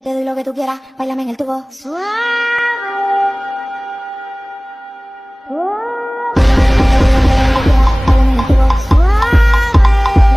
Te doy lo que tú quieras, bailame en el tubo.